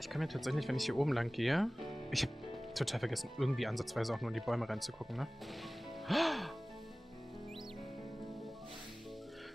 Ich kann mir tatsächlich, wenn ich hier oben lang gehe... Ich habe total vergessen, irgendwie ansatzweise auch nur in die Bäume reinzugucken, ne?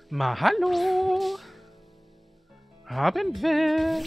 Ma hallo! Haben wir...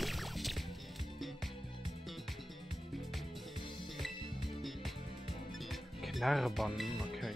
Knarbon, okay.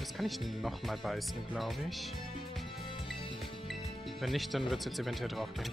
Das kann ich nochmal beißen, glaube ich. Wenn nicht, dann wird es jetzt eventuell draufgehen.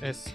Es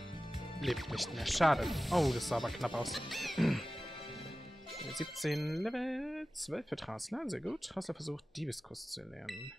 lebt nicht mehr. Schade. Oh, das sah aber knapp aus. 17 Level 12 für Trasler. Sehr gut. Trasler versucht, Diebeskuss zu lernen.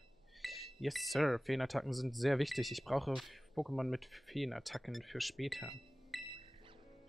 Yes, Sir. Feenattacken sind sehr wichtig. Ich brauche Pokémon mit Feenattacken für später.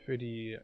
Für die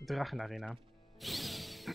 Drachenarena.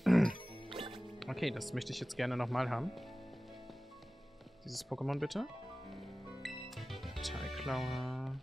Okay, das möchte ich jetzt gerne nochmal haben. Dieses Pokémon bitte. Teilklauer.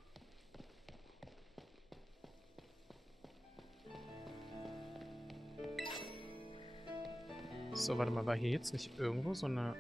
So, warte mal, war hier jetzt nicht irgendwo so eine...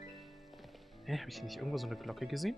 Hä, habe ich hier nicht irgendwo so eine Glocke gesehen?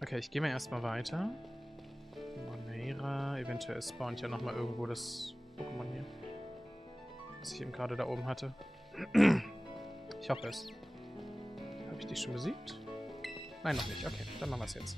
Okay, ich gehe mal erstmal weiter. Monera, eventuell spawnt ja nochmal irgendwo das Pokémon hier. Was ich eben gerade da oben hatte. Ich hoffe es. Habe ich die schon besiegt? Nein, noch nicht. Okay, dann machen wir es jetzt.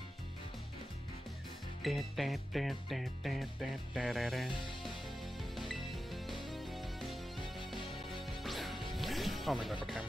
Oh mein Gott, okay.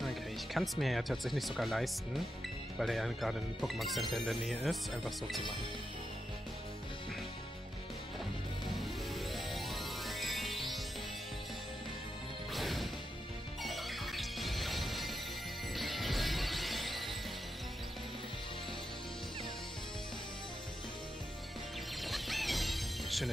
Okay, ich kann es mir ja tatsächlich sogar leisten, weil da ja gerade ein Pokémon Center in der Nähe ist, einfach so zu machen.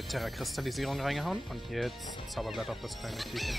Terra-Kristallisierung reingehauen und jetzt Zauberblatt auf das kleine Tierchen.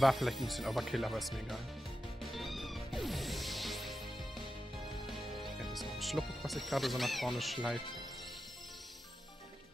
War vielleicht ein bisschen Overkill, aber ist mir egal. Das ist ein Schluppuk, was sich gerade so nach vorne schleift.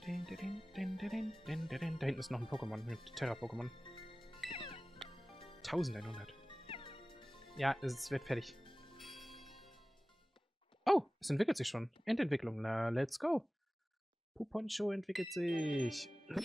Da hinten ist noch ein Pokémon, ein Terra-Pokémon. 1100. Ja, es wird fertig. Oh, es entwickelt sich schon. Endentwicklung. Na, let's go. Puponcho entwickelt sich.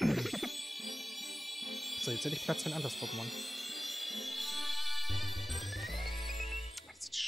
so, jetzt hätte ich Platz für ein anderes Pokémon.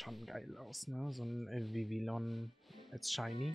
schon geil aus, ne? So ein äh, Vivillon als Shiny.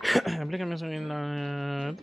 Blick in den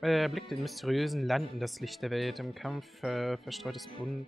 äh, blickt in mysteriösen Landen das Licht der Welt. Im Kampf äh, verstreutes bunten,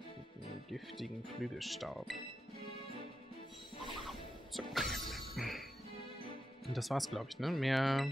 giftigen Flügelstaub. So. Und das war's, glaube ich, ne? Mehr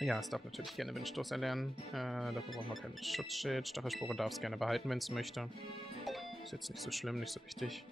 ja, es darf natürlich gerne Windstoß erlernen. Äh, dafür brauchen wir kein Schutzschild. Stachelspore darf es gerne behalten, wenn es möchte. Ist jetzt nicht so schlimm, nicht so wichtig.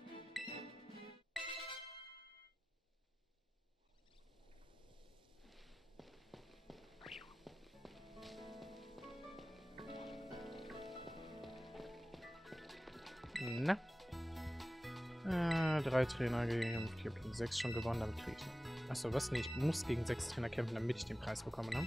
Äh, drei Trainer gegen 4 gegen 6 schon gewonnen, damit kriege ich Achso, was? Nee, ich muss gegen sechs Trainer kämpfen, damit ich den Preis bekomme, ne?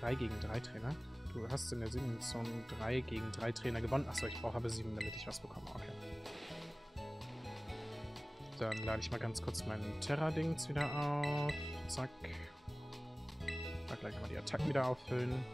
Drei gegen drei Trainer? Du hast in der Simulation drei gegen drei Trainer gewonnen. Achso, ich brauche aber sieben, damit ich was bekomme. Okay. Dann lade ich mal ganz kurz meinen Terra-Dings wieder auf. Zack. Mal gleich mal die Attacken wieder auffüllen.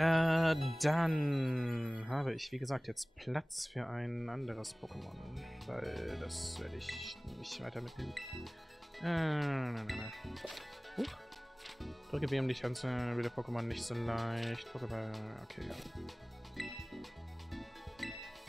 Äh, dann habe ich, wie gesagt, jetzt Platz für ein anderes Pokémon. Weil das werde ich nicht weiter mitnehmen. Äh, nein, nein, nein. Huch. Drücke B, um dich anzunehmen, wieder Pokémon nicht so leicht. Pokéball, okay, ja.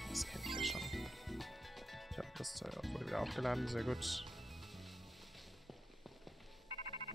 Das kenne ich ja schon. Ich habe Kristall wurde wieder aufgeladen, sehr gut.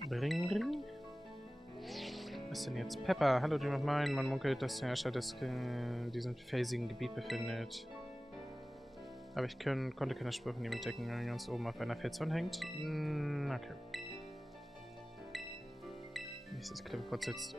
Bring, bring. Was denn jetzt? Pepper, hallo Dream of Mine. Man munkelt, dass der Herrscher des in diesem phasigen Gebiet befindet. Aber ich können, konnte keine Spur von ihm entdecken, weil er ganz oben auf einer Felswand hängt. Hm, okay. Nächstes Klippepot sitzt.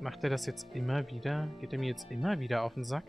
Macht er das jetzt immer wieder? Geht er mir jetzt immer wieder auf den Sack?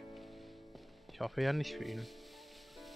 Ich hoffe ja nicht für ihn.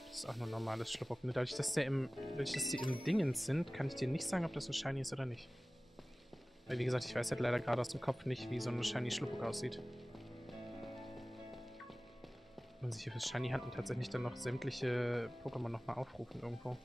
Das ist auch nur normales Schluppock. Dadurch, dass, dadurch, dass die im Dingens sind, kann ich dir nicht sagen, ob das ein Shiny ist oder nicht. Weil, wie gesagt, ich weiß halt leider gerade aus dem Kopf nicht, wie so ein Shiny Schluppock aussieht. Und sich hier fürs Shiny Hunten tatsächlich dann noch sämtliche Pokémon nochmal aufrufen irgendwo.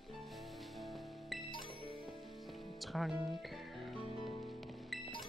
Trank.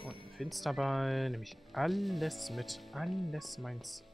Und ein Finsterball. Nehme ich alles mit. Alles meins.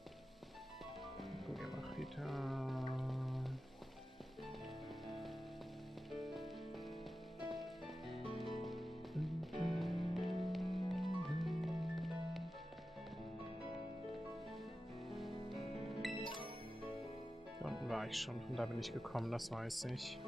Ich gekommen, das weiß ich.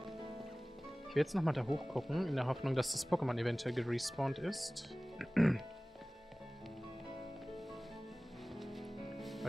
Ich will jetzt nochmal da hoch gucken, in der Hoffnung, dass das Pokémon eventuell gerespawnt ist. Weil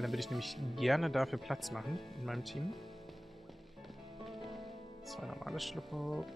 dann würde ich nämlich gerne dafür Platz machen in meinem Team. Zwei normale Schluppock.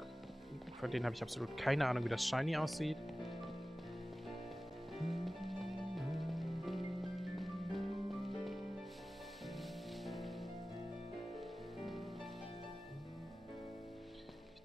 Von denen habe ich absolut keine Ahnung, wie das Shiny aussieht.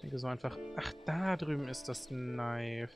Denke so einfach... Ach, da drüben ist das Knife.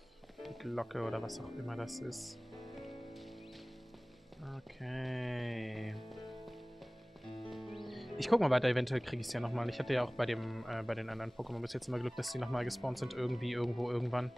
Die Glocke oder was auch immer das ist. Okay. Ich guck mal weiter, eventuell kriege ich es ja nochmal. Ich hatte ja auch bei dem äh, bei den anderen Pokémon bis jetzt immer Glück, dass die nochmal gespawnt sind. Irgendwie, irgendwo, irgendwann.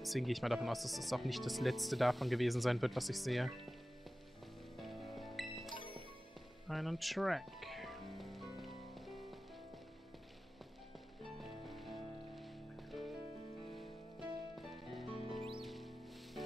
Deswegen gehe ich mal davon aus, dass das auch nicht das letzte davon gewesen sein wird, was ich sehe. Einen Track.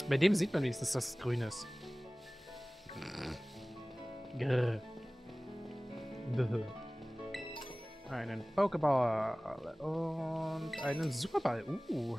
Bei dem sieht man wenigstens, dass es grün ist. Grrr. Einen Pokéball und einen Superball. Uh.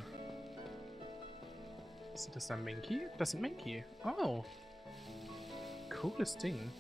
Sind das dann Menki? Das sind Menki. Oh. Cooles Ding.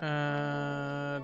Äh,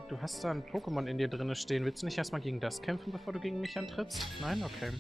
du hast da ein Pokémon in dir drin stehen. Willst du nicht erstmal gegen das kämpfen, bevor du gegen mich antrittst? Nein? Okay.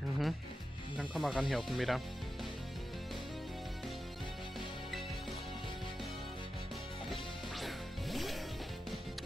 Mhm. Dann komm mal ran hier auf den Meter.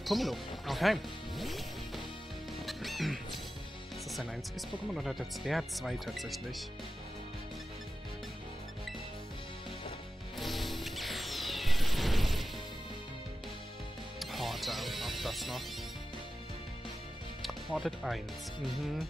Pummeluff. Okay. Ist das sein einziges Pokémon oder hat der zwei tatsächlich? Hortet 1. Mhm.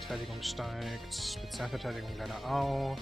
Verteidigung steigt. Spezialverteidigung leider auch.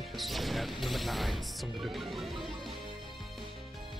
Ich versuche nur mit einer 1 zum Glück.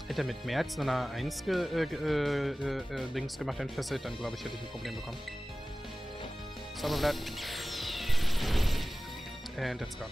Hätte er mit mehr als einer 1 ge äh, ge äh, äh, Dings gemacht entfesselt, dann glaube ich, hätte ich ein Problem bekommen. Sauber bleibt. And let's go.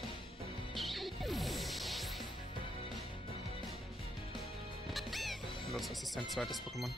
Was dein zweites Pokémon?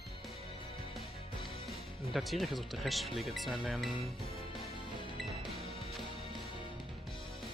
Datiri versucht Dreschpflege zu erlernen.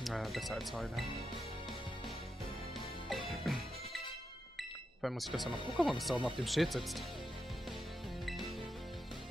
Naja, besser als heute. Vor allem muss ich das ja noch Pokémon, das da oben auf dem Schild sitzt.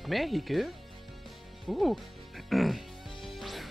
Meerhikel? Uh.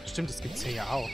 Stimmt, das gibt's hier ja auch.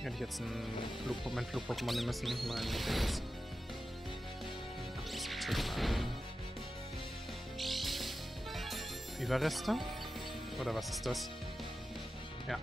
Hätte ich jetzt ein Flug mein Flug-Pokémon nehmen müssen. Mein Dings. Überreste? Oder was ist das? Ja.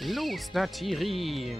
Los, Natiri!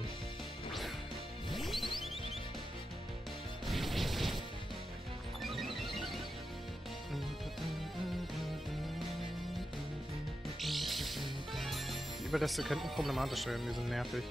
Die Überreste könnten problematisch werden, die sind nervig.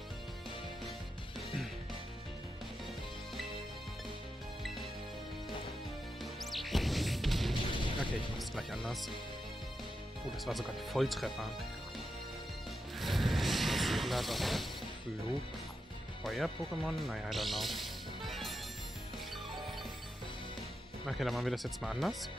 Volltreffer. Hat auch Flug. Feuer-Pokémon? Naja, I don't know. Okay, dann machen wir das jetzt mal anders.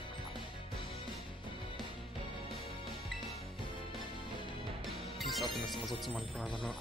finde, das immer so zu machen. Einfach nur.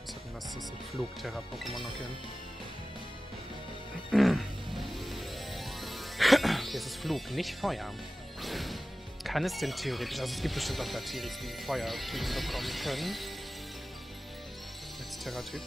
Was hat denn das? Das ist ein Flugterra-Pokémon, okay. okay, es ist Flug, nicht Feuer. Kann es denn theoretisch, also es gibt bestimmt auch Latiris, die Feuer-Typen bekommen können. Als Terra-Typ.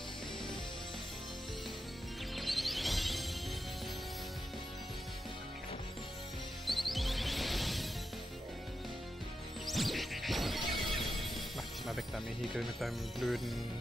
mal weg da, Mehikel, mit deinem blöden...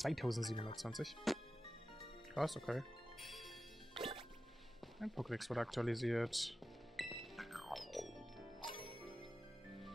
2720. Krass, okay. Ein Pokédex wurde aktualisiert.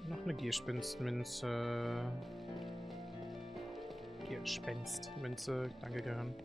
Noch eine Gierspinstmünze. Gierspenstmünze. Danke, Gehirn.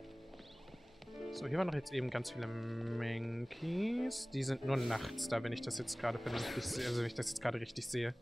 So, hier waren noch jetzt eben ganz viele Menkies. Die sind nur nachts da, wenn ich das jetzt gerade vernünftig sehe. Also, wenn ich das jetzt gerade richtig sehe.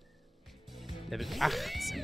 Level 18.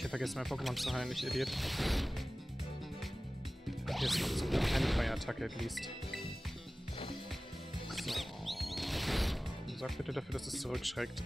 ich habe vergessen, mein Pokémon zu heilen, ich Idiot. Hier ist zum Glück keine Feuerattacke, at least. Sag bitte dafür, dass es zurückschreckt.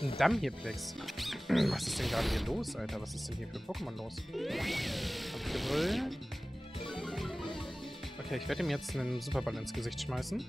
Ein Dammhirplex. Was ist denn gerade hier los, Alter? Was ist denn hier für Pokémon los? Abgebrüll. Okay, ich werde ihm jetzt einen Superball ins Gesicht schmeißen.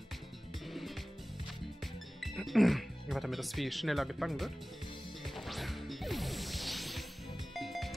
Warte, damit das Vieh schneller gefangen wird.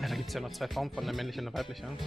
Ja, da gibt es ja noch zwei Formen von, der männliche und eine weibliche. Muss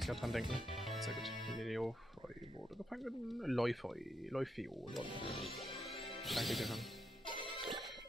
ich ja dran denken. Sehr gut. Leofoi wurde gefangen. Leufoi. Leufeo. Lol. Danke, Gehirn.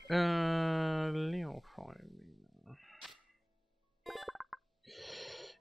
Äh, Leofoi.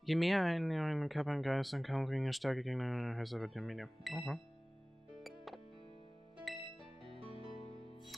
Je mehr ein, ein Körper und Geist ein Kampf gegen starke Gegner, heißt er wird der Medium. Okay.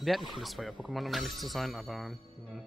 Hatten ein cooles Feuer-Pokémon, um ehrlich zu sein, aber... Mh. Hm.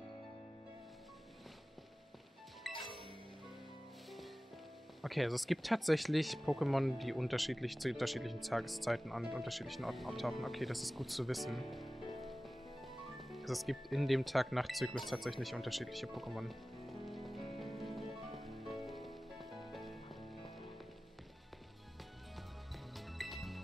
Okay, also es gibt tatsächlich Pokémon, die unterschiedlich zu unterschiedlichen Tageszeiten an unterschiedlichen Orten auftauchen. Okay, das ist gut zu wissen. Also es gibt in dem Tag-Nacht-Zyklus tatsächlich unterschiedliche Pokémon.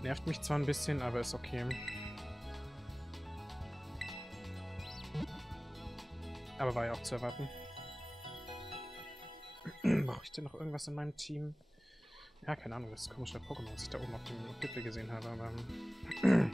Nervt mich zwar ein bisschen, aber ist okay. Aber war ja auch zu erwarten brauche ich denn noch irgendwas in meinem Team? Ja, keine Ahnung, das ist komische Pokémon, was ich da oben auf dem Gipfel gesehen habe, aber...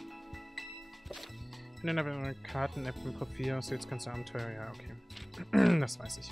In einer Karten-App im Profil aus jetzt ganze Abenteuer, ja, okay. das weiß ich.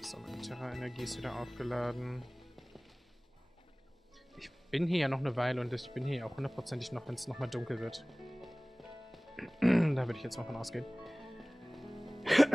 So, meine Terra-Energie ist wieder aufgeladen. Ich bin hier ja noch eine Weile und ich bin hier auch hundertprozentig noch, wenn es nochmal dunkel wird. da würde ich jetzt mal von ausgehen.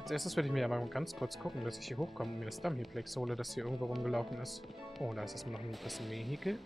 Als erstes würde ich mir aber ganz kurz gucken, dass ich hier hochkomme und mir das Dammhiplex hole, das hier irgendwo rumgelaufen ist. Oh, da ist es noch ein bisschen Mehikel.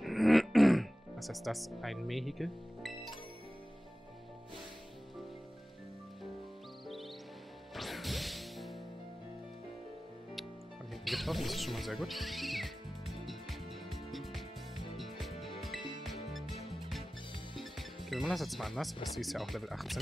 Was heißt das? Ein Mehikel? Von hinten getroffen, das ist schon mal sehr gut. Okay, wir machen das jetzt mal anders, weil das ist ja auch Level 18.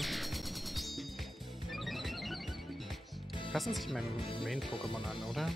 passen sich meinem Main-Pokémon an, oder?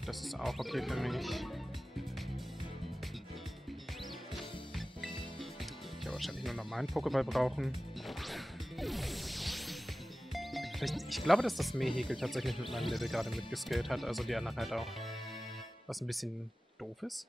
Totenschlag, das ist auch okay für mich. normalen Pokéball brauchen. Ich glaube, dass das Mehikel tatsächlich mit meinem Level gerade mitgescaled hat, also die anderen halt auch. Was ein bisschen doof ist.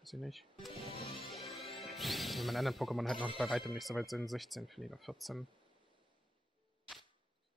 Weiß ich nicht. Also meine anderen Pokémon halt noch bei weitem nicht so weit sind. 16 für lieber 14.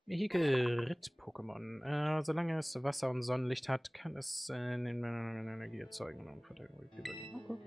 Vehikel Ritt-Pokémon. Äh, solange es Wasser und Sonnenlicht hat, kann es äh, Energie erzeugen und Verteidigung. Okay.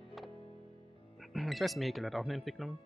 Ich weiß, Mekel hat auch eine Entwicklung.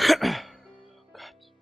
Oh Gott.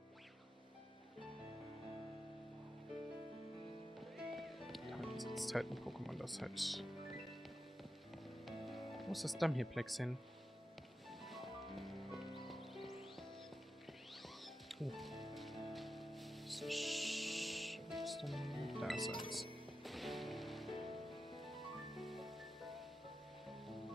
Damit sitzt halt ein Pokémon, das halt. Wo ist das Dammhirplex hin?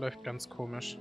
Läuft ganz komisch.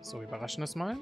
So, überraschen das mal.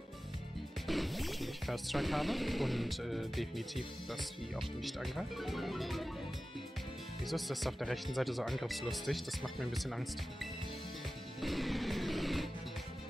Dass ich First Strike habe und äh, definitiv das Vieh auch nicht angreift. Wieso ist das auf der rechten Seite so angriffslustig? Das macht mir ein bisschen Angst.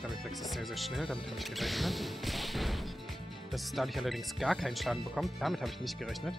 Damit wächst es sehr, sehr schnell. Damit habe ich gerechnet. Dass es dadurch allerdings gar keinen Schaden bekommt, damit habe ich nicht gerechnet.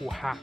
Oha.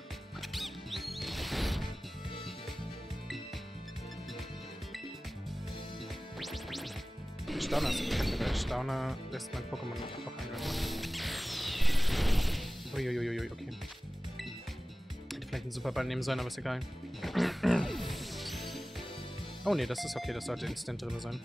Stauner lässt mein Pokémon einfach angreifen. Uiuiui, okay. Hätte vielleicht einen Superball nehmen sollen, aber ist egal. Oh ne, das ist okay, das sollte Instant drin sein.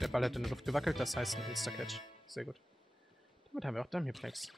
Der Ball hat in der Luft gewackelt, das heißt ein Insta-Catch. Sehr gut. Damit haben wir auch Damirplex.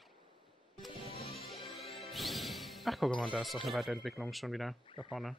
Ach, guck mal, da ist doch eine Weiterentwicklung schon wieder da vorne.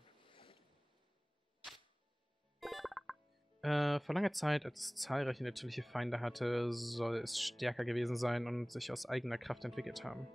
Äh, vor langer Zeit, als es zahlreiche natürliche Feinde hatte, soll es stärker gewesen sein und sich aus eigener Kraft entwickelt haben.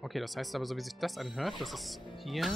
Okay, das heißt aber, so wie sich das anhört, das ist hier...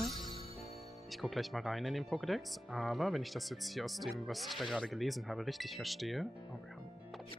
Ich gucke gleich mal rein in den Pokédex, aber wenn ich das jetzt hier aus dem, was ich da gerade gelesen habe, richtig verstehe... Oh, wir haben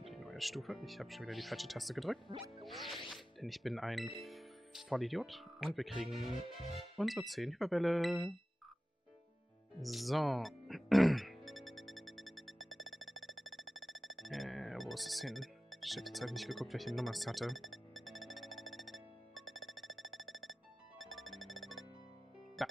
die neue Stufe. Ich habe schon wieder die falsche Taste gedrückt. Denn ich bin ein Vollidiot. Und wir kriegen unsere 10 Hyperbälle. So. äh, wo ist es hin? Shit, jetzt habe ich nicht geguckt, welche Nummer es hatte. Da.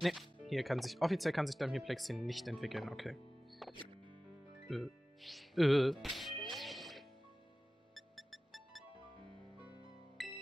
Ne, hier kann sich, offiziell kann sich dann hier Plexin nicht entwickeln, okay. Äh. Äh.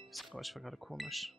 Das Geräusch war gerade komisch.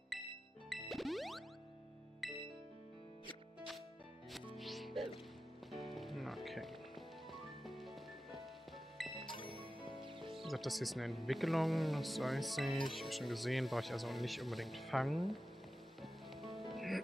Gesagt, das hier ist eine Entwicklung, das weiß ich. Hab schon gesehen, brauche ich also nicht unbedingt fangen.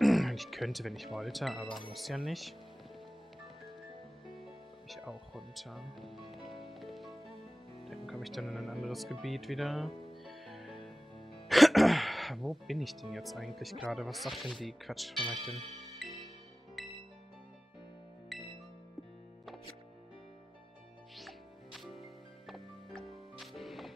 Ich könnte, wenn ich wollte, aber muss ja nicht. Komme ich auch runter. Dann komme ich dann in ein anderes Gebiet wieder. Wo bin ich denn jetzt eigentlich gerade? Was sagt denn die? Quatsch, wo war ich denn?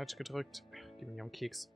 Falsch gedrückt. Gib mir einen Keks.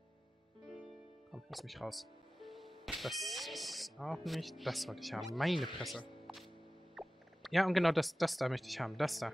Komm, lass mich raus. Das ist auch nicht... Das wollte ich haben. Meine Presse. Ja, und genau das, das da möchte ich haben. Das da.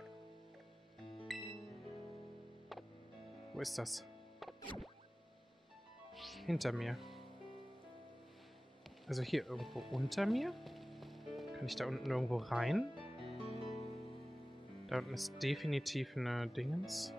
Wo ist das? Hinter mir. Also hier irgendwo unter mir? Kann ich da unten irgendwo rein? Da unten ist definitiv eine Dingens.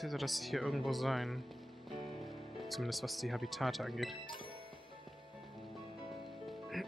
Sollte das hier irgendwo sein. Zumindest was die Habitate angeht.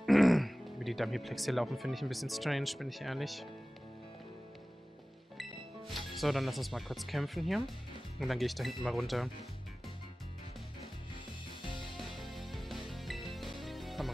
Wie die Dummyplex hier laufen, finde ich ein bisschen strange, bin ich ehrlich. So, dann lass uns mal kurz kämpfen hier. Und dann gehe ich da hinten mal runter.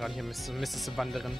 Ran, hier müsstest du wandern.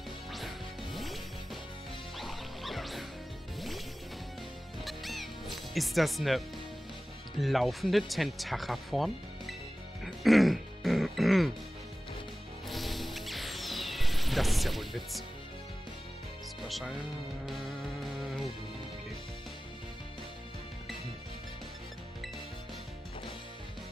Ist das eine laufende Tentachaform.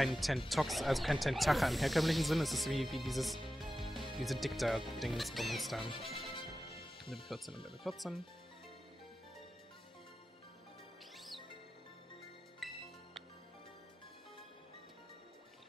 Kein Tentox, also kein Tentacha im herkömmlichen Sinne, es ist wie, wie dieses diese Dicta-Dingsbums da. Level 14 und Level 14.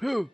Huh.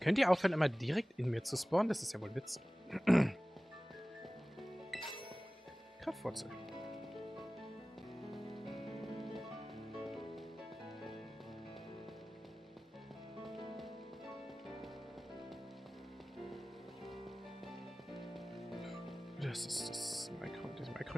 Könnt ihr aufhören, immer direkt in mir zu spawnen? Das ist ja wohl Witz. Kraftwurzel.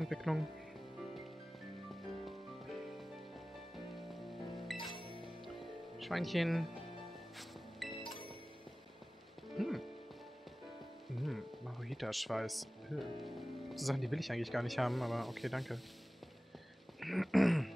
Mikroentwicklung. Schweinchen. Hm. Hm, Maruhita-Schweiß. So Sachen, die will ich eigentlich gar nicht haben, aber okay, danke.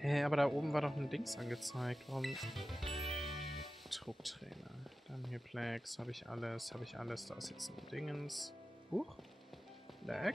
Hä, aber da oben war doch ein Dings angezeigt. Warum? Trupptrainer. Dann hier Plex. Habe ich alles, habe ich alles. Da ist jetzt ein Dingens. Huch. Lag.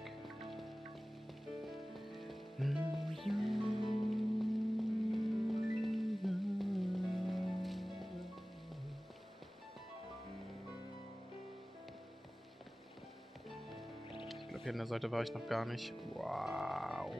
Ich glaube, hier an der Seite war ich noch gar nicht. Wow.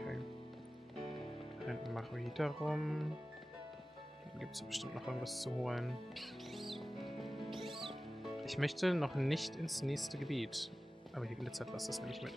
Okay. Hinten Machohita rum. Dann gibt es bestimmt noch irgendwas zu holen. Ich möchte noch nicht ins nächste Gebiet. Aber hier glitzert was, das nehme ich mit.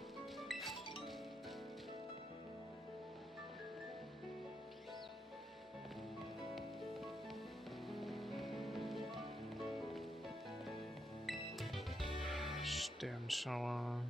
Sternschauer.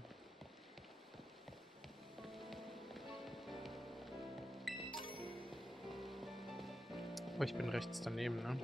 Oh, ich bin rechts daneben, ne?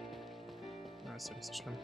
Na, ist ja nicht so schlimm.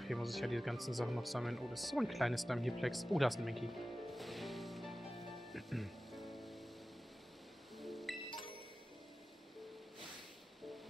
Ach, hier muss ich ja die ganzen Sachen noch sammeln. Oh, das ist so ein kleines Dampierplex. Oh, da ist ein Minky.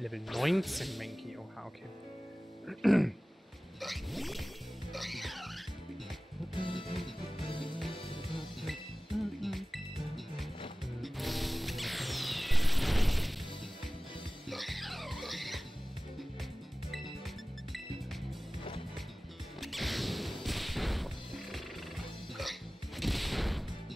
Level 19 Menki. Oha, okay.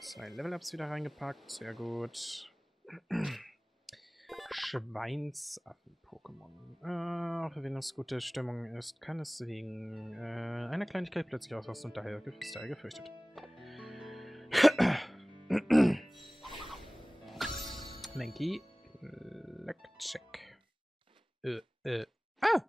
Zwei Level-Ups wieder reingepackt. Sehr gut. Schweinsaffen-Pokémon. Auch wenn es gute Stimmung ist, kann es wegen äh, einer Kleinigkeit plötzlich ausrasten und daher, ist daher gefürchtet. Menki. Check. Äh, äh. Ah!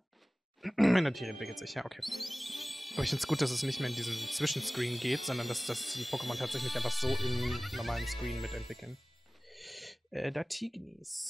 Meine Tiere entwickelt sich, ja, okay. Aber ich finde es gut, dass es nicht mehr in diesen Zwischenscreen geht, sondern dass, dass die Pokémon tatsächlich einfach so im normalen Screen mitentwickeln. Äh, da Tignis.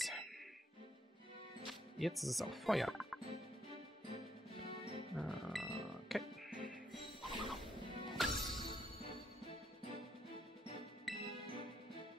Jetzt ist es auch Feuer. Okay.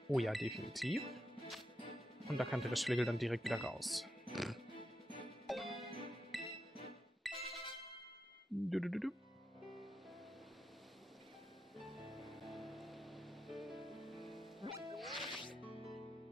Oh ja, definitiv. Und da kann der Schwigel dann direkt wieder raus. Du, du, du, du.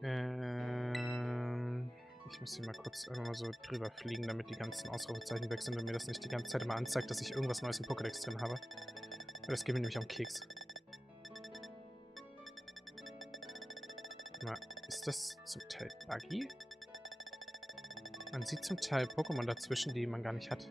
Ähm, ich muss hier mal kurz einfach mal so drüber fliegen, damit die ganzen Ausrufezeichen weg sind und mir das nicht die ganze Zeit immer anzeigt, dass ich irgendwas Neues im Pokédex drin habe. Das geht mir nämlich am Keks. Mal, ist das zum Teil buggy? Man sieht zum Teil Pokémon dazwischen, die man gar nicht hat.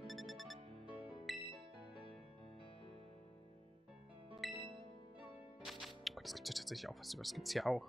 tatsächlich auch was über. Das gibt es hier auch.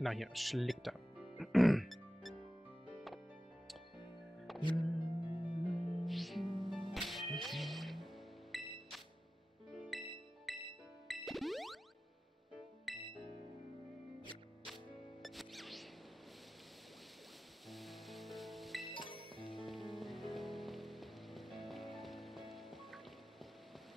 Na hier, Schlickter. Ich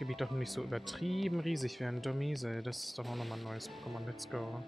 Gebiet doch nicht so übertrieben riesig werden. Domise, das ist doch auch nochmal ein neues Pokémon. Let's go.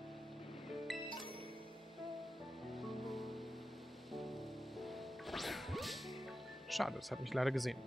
Schade, das hat mich leider gesehen.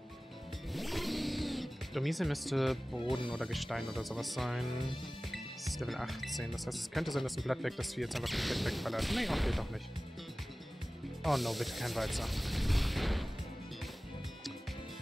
Domise müsste Boden oder Gestein oder sowas sein. Das ist Level 18. Das heißt, es könnte sein, dass ein Blatt weg, das wir jetzt einfach komplett wegballert. Nee, auch geht doch nicht. Oh no, bitte kein Walzer.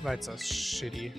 Walzer ist shitty.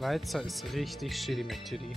Walzer ist richtig shitty McTitty.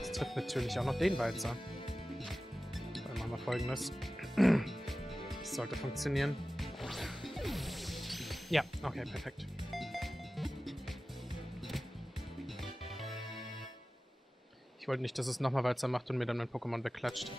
Das trifft natürlich auch noch den Walzer. Dann machen wir folgendes. Das sollte funktionieren. Ja, okay, perfekt. Ich wollte nicht, dass es nochmal Walzer macht und mir dann mein Pokémon wegklatscht.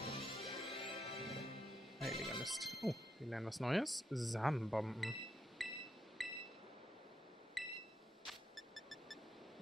Lernen was Neues. Samenbomben.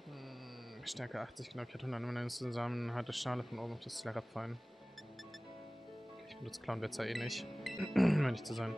Hm, Stärke 80, genau, 100. Wenn eine Samen harte Schale von oben auf das fallen. Ich benutze Clownwetzer eh nicht. Wenn nicht zu sein.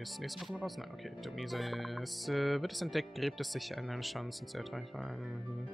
Nächstes, nächste Pokémon raus. Nein, okay. Domises. Äh, wird es entdeckt, gräbt es sich an eine Chancen zu ertreiben.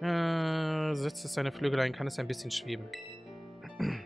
Äh, setzt es seine Flügel ein, kann es ein bisschen schweben.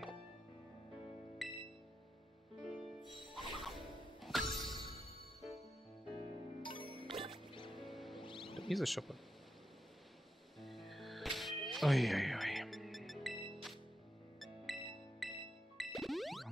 Domise-Schuppe. Uiuiui.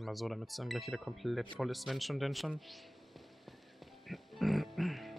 Wir so, damit es dann gleich wieder komplett voll ist, wenn schon, denn schon.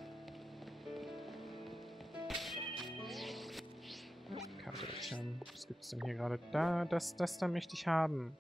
Was gibt's denn hier gerade? Da, das, das da möchte ich haben.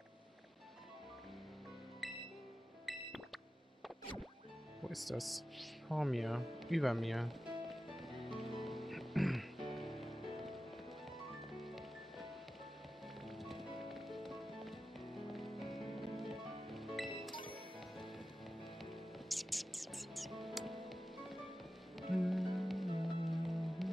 Wo ist das? Vor mir. Über mir.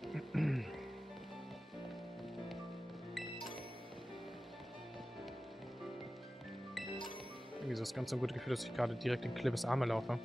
Grrrk. Irgendwie so das ganz so ein gutes Gefühl, dass ich gerade direkt in Clippes Arme laufe.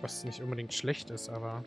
Was nicht unbedingt schlecht ist, aber...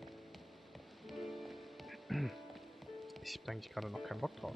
Ich habe eigentlich gerade noch keinen Bock drauf.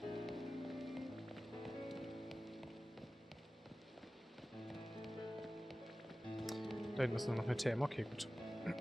Da hinten ist nur noch eine TM. Okay, gut.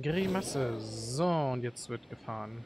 Grimasse. So, und jetzt wird gefahren.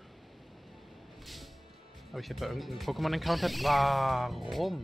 Aber ich hätte da irgendeinen Pokémon encountered. Warum?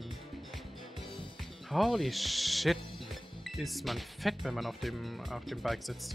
Holy shit. Ist man fett, wenn man auf dem, auf dem Bike sitzt.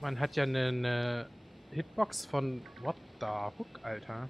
Man hat ja eine, eine Hitbox von... What the hook, Alter?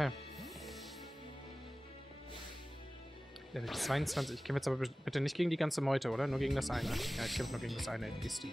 Okay. Level 22. Ich kämpfe jetzt aber bitte nicht gegen die ganze Meute, oder? Nur gegen das eine. Ja, ich kämpfe nur gegen das eine Ist.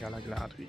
Galagladri.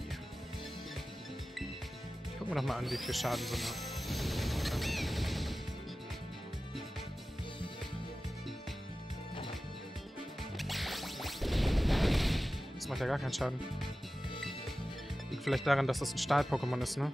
Gucken wir doch mal an, wie viel Schaden so eine... Das macht ja gar keinen Schaden. Liegt vielleicht daran, dass das ein Stahl-Pokémon ist, ne?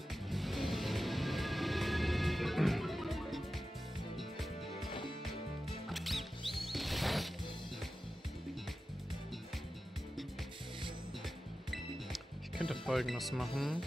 Folgendes machen.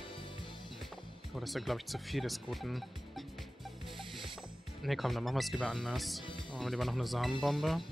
Oh, das ist ja, glaube ich, zu viel des Guten. Ne, komm, dann machen wir es lieber anders. Machen wir lieber noch eine Samenbombe.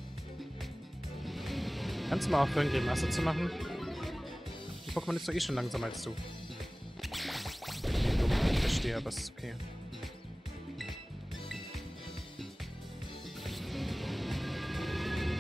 Kannst du mal aufhören, Grimasse zu machen? Die Pokémon ist doch eh schon langsamer als du. Okay, dumm. Ich verstehe, aber es ist okay.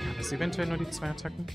Kann es eventuell nur die zwei Attacken?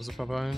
Dem Superball.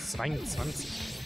22.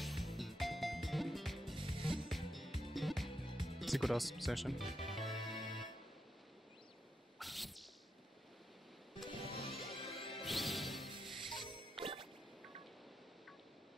Sieht gut aus. Sehr schön.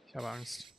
Ich habe Angst.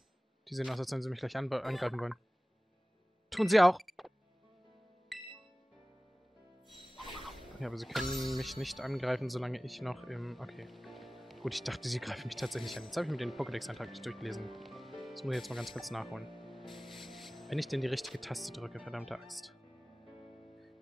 Die sehen aus, als wenn sie mich gleich angreifen wollen. Tun sie auch. Ja, aber sie können mich nicht angreifen, solange ich noch im... Okay. Gut, ich dachte, sie greifen mich tatsächlich an. Jetzt habe ich mir den Pokédex-Eintrag nicht durchgelesen. Das muss ich jetzt mal ganz kurz nachholen. Wenn ich denn die richtige Taste drücke, verdammte Axt.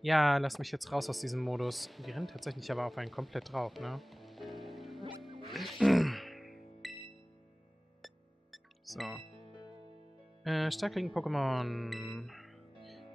Ja, lass mich jetzt raus aus diesem Modus. Die rennen tatsächlich aber auf einen komplett drauf, ne? So. Äh, starkling Pokémon.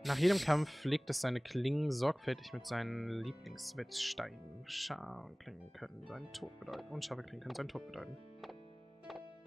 Nach jedem Kampf legt es seine Klingen sorgfältig mit seinen Lieblingswetzsteinen. Scharfe Klingen können seinen Tod bedeuten. Unscharfe Klingen können seinen Tod bedeuten.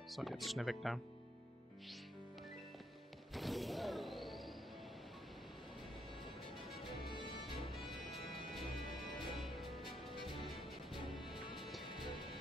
So, jetzt schnell weg da.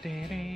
Okay,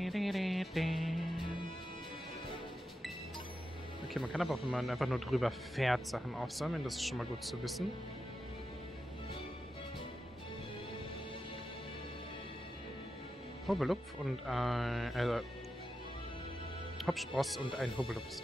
man kann aber auch, wenn man einfach nur drüber fährt, Sachen aufsammeln. Das ist schon mal gut zu wissen. Hobelupf und ein... Äh, also Hopspross und ein Hobelupf.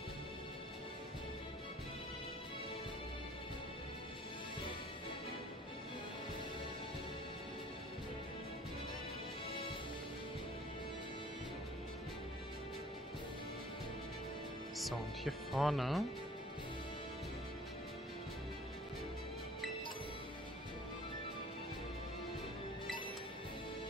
Hier vorne...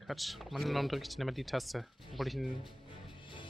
Quatsch. Mann, warum drücke ich denn immer die Taste? Obwohl ich in,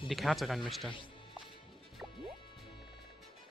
in die Karte rein möchte.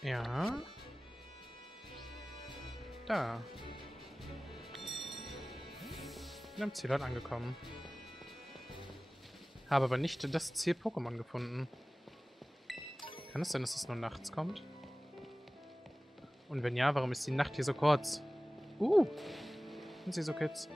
Ja. Da. Bin am Zielort angekommen. Habe aber nicht das Ziel-Pokémon gefunden. Kann es sein, dass es nur nachts kommt? Und wenn ja, warum ist die Nacht hier so kurz? Uh! Und sie so Kids.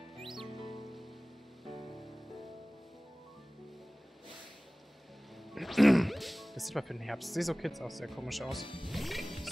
Das sieht mal für den Herbst. Sieht so Kids aus, sehr komisch aus.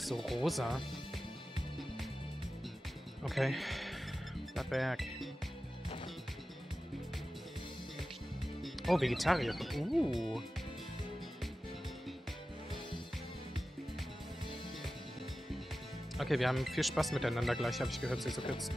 So rosa. Okay. Blattberg. Oh, Vegetarier. Uh. Okay, wir haben viel Spaß miteinander gleich, habe ich gehört, sie so kurz.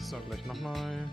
So, gleich nochmal.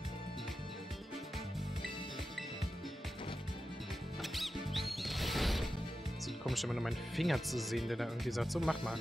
Komisch, immer nur meinen Finger zu sehen, der da irgendwie sagt, so mach mal.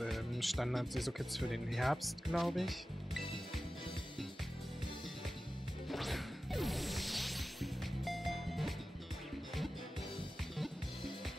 Ähm, standard siso kids für den Herbst, glaube ich.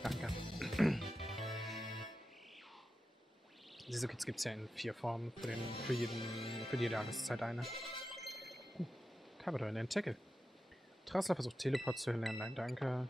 Danke. siso kids gibt es ja in vier Formen, für, den, für, jeden, für jede Jahreszeit eine. Uh, in den Tackle. Trassler versucht Teleport zu lernen, nein, danke.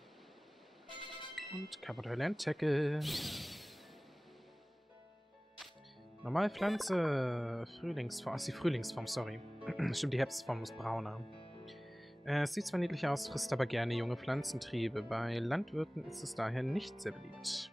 Und Kabador lernt Tackle. Normalpflanze. Frühlingsform. Ach, die Frühlingsform, sorry. Stimmt, die Herbstform ist brauner. Äh, es sieht zwar niedlich aus, frisst aber gerne junge Pflanzentriebe. Bei Landwirten ist es daher nicht sehr beliebt.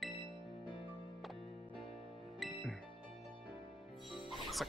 Zack,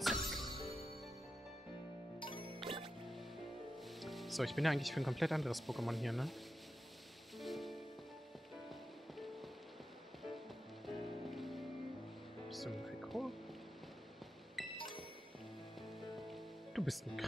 zack. So, ich bin ja eigentlich für ein komplett anderes Pokémon hier, ne?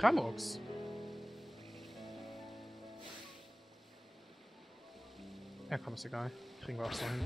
Kramox. Ja, komm, ist egal. Kriegen wir auch so hin.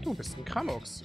Du bist ein Kramox.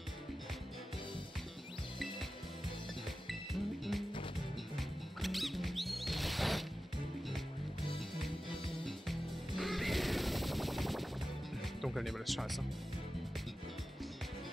Dunkelnebel ist scheiße.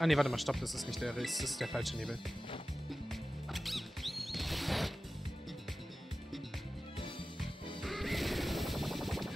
Ah ne, warte mal, stopp, das ist nicht der, das ist der falsche Nebel.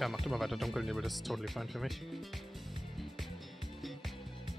Ja, macht immer weiter Dunkelnebel, das ist totally fine für mich.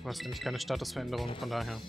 Du hast nämlich keine Statusveränderungen, von daher.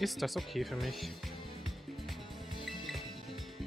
Ist das okay für mich?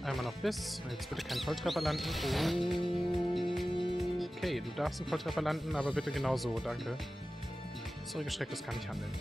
Einmal noch bis. Jetzt bitte kein Volltreffer landen. Okay, du darfst einen Volltreffer landen, aber bitte genau so, danke. Zurückgeschrecktes kann ich handeln.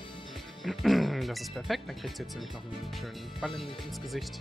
Das ist perfekt, dann kriegt sie jetzt nämlich noch einen schönen Ball ins Gesicht.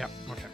Ja, okay.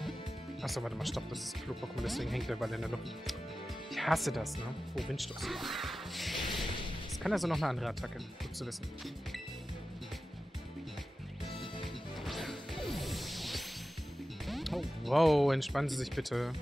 Achso, warte mal, stopp, das ist Flug-Pokémon, deswegen hängt der Ball in der Luft. Ich hasse das, ne? Oh, Windstoß. Das kann also noch eine andere Attacke. Gut zu wissen. Oh, wow, entspannen Sie sich bitte.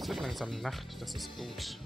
Es wird langsam Nacht, das ist gut.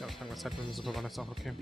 Ja, fangen wir Zeit mit dem Superball, ist auch okay.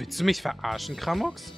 Willst, du mich verarschen, Kramox?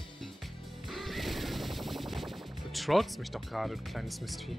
Du trollst mich doch gerade, du kleines Mistvieh.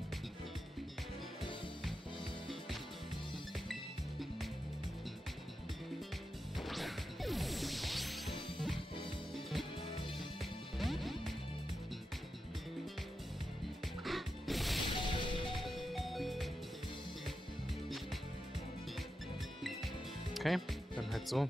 Okay, dann halt so.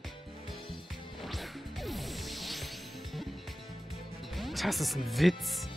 Das ist ein Witz.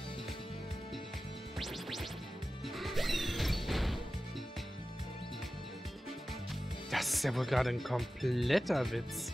Das ist ja wohl gerade ein kompletter Witz.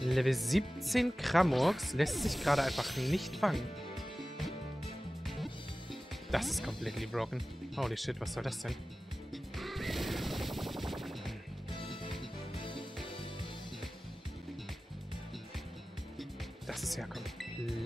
Level 17 Kramorx lässt sich gerade einfach nicht fangen. Das ist completely broken. Holy shit, was soll das denn?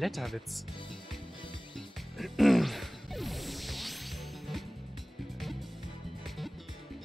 Witz.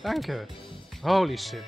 Danke. Holy shit.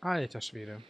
Alter Schwede.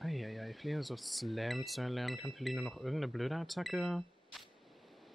Eieiei, Feline so Slam zu erlernen. Kann Feline noch irgendeine blöde Attacke?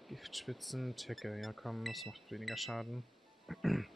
Giftspitzen, Tecke. Ja komm, das macht weniger Schaden.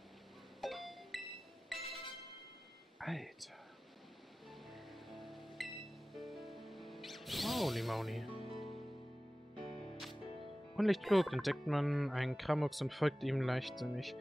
Holy moly. Unlichtflug entdeckt man einen Kramux und folgt ihm leichtsinnig.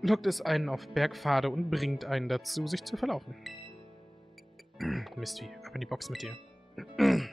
Lockt es einen auf Bergpfade und bringt einen dazu, sich zu verlaufen. Misty, ab in die Box mit dir.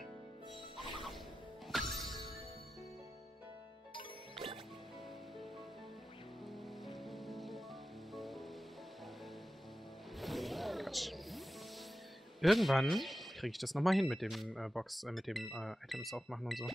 Irgendwann kriege ich das nochmal hin mit dem äh, Box, äh, mit dem äh, Items aufmachen und so.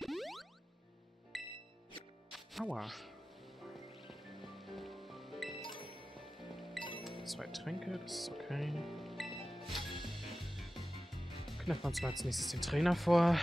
Aua. Zwei Tränke, das ist okay. Knöpfen wir uns mal als nächstes den Trainer vor.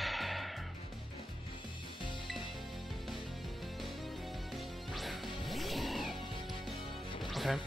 Okay.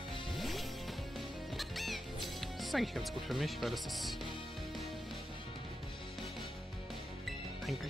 Das ist eigentlich ganz gut für mich, weil das ist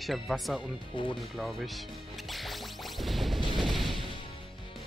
ja Wasser und Boden, glaube ich.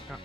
Ja.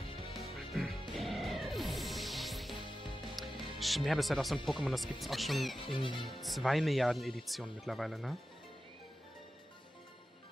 Schmerz ist halt auch so ein Pokémon, das gibt es auch schon in 2 Milliarden Editionen mittlerweile, ne?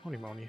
Holy moly.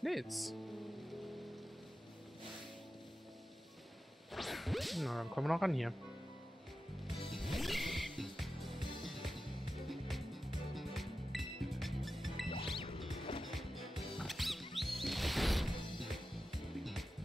Knitz. Na, dann kommen wir noch ran hier.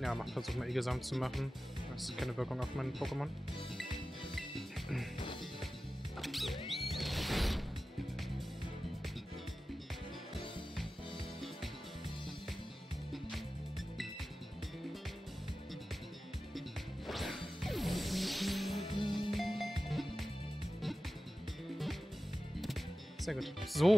Ja, mach versuch mal Egesamt zu machen. Das ist keine Wirkung auf meinen Pokémon.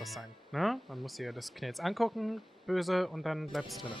Das sein. Ne? Man muss hier das Knäls angucken, böse, und dann bleibt es drin.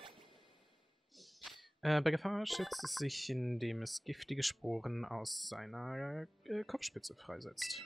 äh, bei Gefahr schützt es sich, indem es giftige Sporen aus seiner äh, Kopfspitze freisetzt.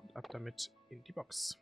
Und ab damit in die Box.